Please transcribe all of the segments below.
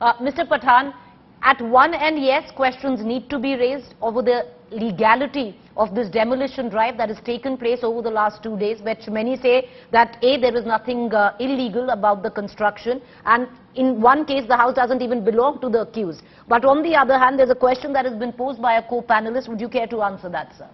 Uh, Mr. Pathan, at one end, yes, questions need to be raised over the legality of this demolition drive that has taken place over the last two days, which many say that A, there is nothing uh, illegal about the construction, and in one case, the house doesn't even belong to the accused. But on the other hand, there's a question that has been posed by a co-panelist. Would you care to answer that, sir?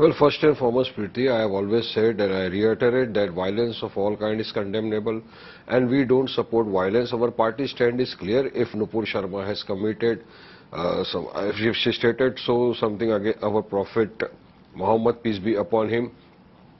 Well, first and foremost, Preeti, I have always said and I reiterate that violence of all kind is condemnable and we don't support violence. Our party stand is clear. If Nupur Sharma has committed, uh, some, if she stated so something against our Prophet Muhammad, peace be upon him,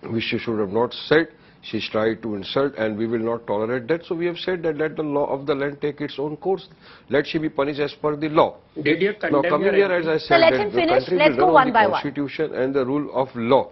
which she should have not said, She's tried to insult and we will not tolerate that. So we have said that let the law of the land take its own course. Let she be punished as per the law. Did you condemn Now coming here, as I said, So let that him the finish. country Let's will go run on one the by one. constitution and the rule of law.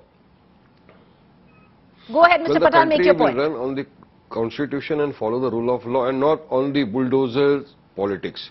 Go ahead, Well, Mr. the Pathan, make country your will point. run on the constitution and follow the rule of law and not on the bulldozer politics.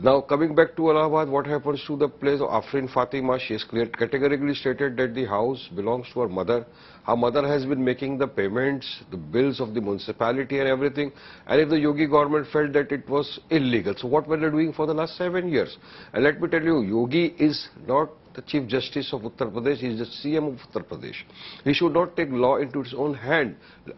Now coming back to Allahabad, what happens to the place of Afreen Fatima? She has clear, categorically stated that the house belongs to her mother. Her mother has been making the payments, the bills of the municipality and everything. And if the Yogi government felt that it was illegal, so what were they doing for the last seven years? And let me tell you, Yogi is not the Chief Justice of Uttar Pradesh, he is the CM of Uttar Pradesh. He should not take law into his own hand.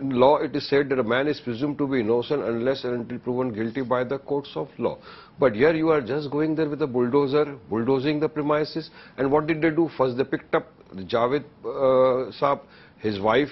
In law, it is said that a man is presumed to be innocent unless and until proven guilty by the courts of law. But here you are just going there with a bulldozer, bulldozing the premises. And what did they do? First, they picked up Javed uh, Saab, his wife,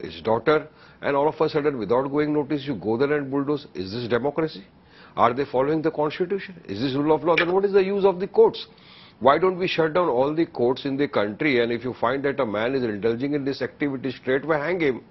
his daughter, and all of a sudden, without going notice, you go there and bulldoze. Is this democracy? Are they following the constitution? Is this rule of law? Then what is the use of the courts? Why don't we shut down all the courts in the country and if you find that a man is indulging in this activity, straightway hang him.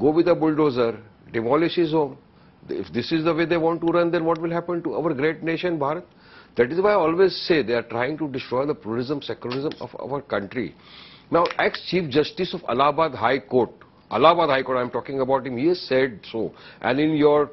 Go with a bulldozer, demolish his home. If this is the way they want to run, then what will happen to our great nation, Bharat? That is why I always say they are trying to destroy the pluralism, secularism of our country. Now, ex-Chief Justice of Allahabad High Court, Allahabad High Court, I am talking about him, he has said so. And in your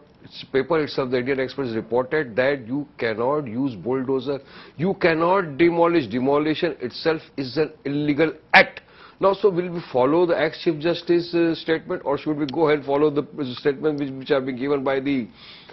paper itself, the Indian Express reported that you cannot use bulldozer, you cannot demolish. Demolition itself is an illegal act. Now, so will we follow the ex-Chief Justice uh, statement or should we go ahead and follow the uh, statement which, which have been given by the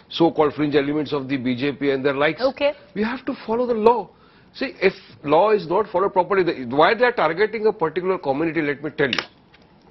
so-called fringe elements of the BJP and their likes? Okay. We have to follow the law. See, if law is not followed properly, the, why they are targeting a particular community, let me tell you.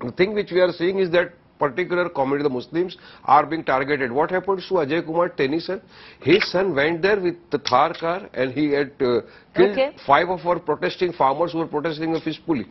The thing which we are seeing is that particular community, the Muslims, are being targeted. What happens to Ajay Kumar Tennyson? His son went there with the Thar car and he had uh, killed Okay. five of our protesting farmers who were protesting peacefully.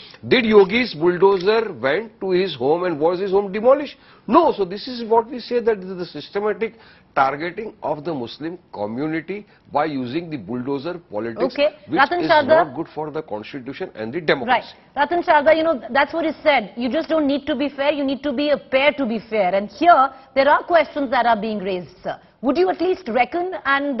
Did Yogi's bulldozer went to his home and was his home demolished? No. So this is what we say that the systematic targeting of the Muslim community by using the bulldozer politics, Okay. which Ratan is Sharda. not good for the constitution and the democracy. Right. Ratan Sharda, you know, that's what is said. You just don't need to be fair, you need to be a pair to be fair. And here, there are questions that are being raised, sir. Would you at least reckon and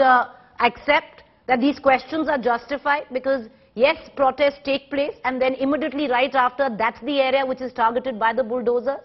uh, accept that these questions are justified? Because, yes, protests take place and then immediately right after, that's the area which is targeted by the bulldozers?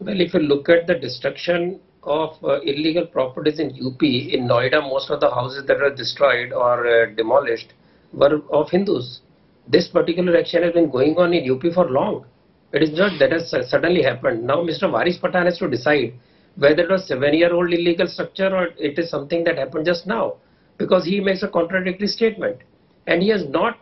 Well, if you look at the destruction of uh, illegal properties in UP, in Noida, most of the houses that were destroyed or uh, demolished were of Hindus. This particular action has been going on in UP for long. It is not that has suddenly happened. Now, Mr. Waris Pathan has to decide whether it was seven-year-old illegal structure or it is something that happened just now, because he makes a contradictory statement, and he has not.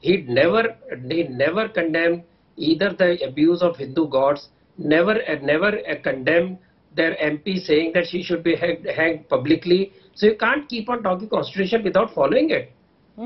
He never, he never condemned either the abuse of Hindu gods, never, never condemned their MP saying that she should be hanged, hanged publicly. So you can't keep on talking constitution without following it.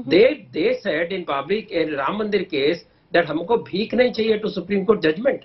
They they said in public in Ram Mandir case that हमको भीख नहीं चाहिए to Supreme Court judgment.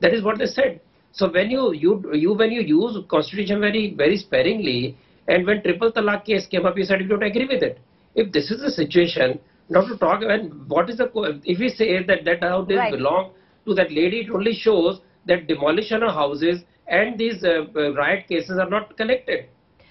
That is what they said. So when you you you when you use constitution very very sparingly, and when triple talaq case came up, you said you don't agree with it. If this is the situation, not to talk and what is the co- if we say that that how this Right. belong to that lady, it only shows that demolition of houses and these uh, uh, riot cases are not connected.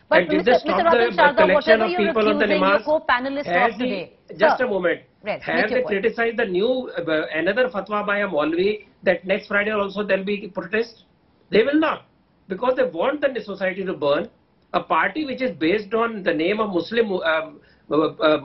But and did they stop Ratan the Sharda, collection of people on the accusing your namaz? co-panelists Has of. Just Sir. a moment. Make Have they criticized the new uh, another fatwa by a Maulvi that next Friday also there will be protest? They will not because they want the society to burn. A party which is based on the name of Muslim um, uh, uh,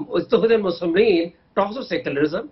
talks of secularism.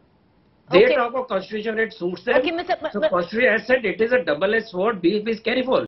They Okay. talk of constitution, it suits them. Okay, Mr. So constitution has said it is a double-edged sword. Be, be careful.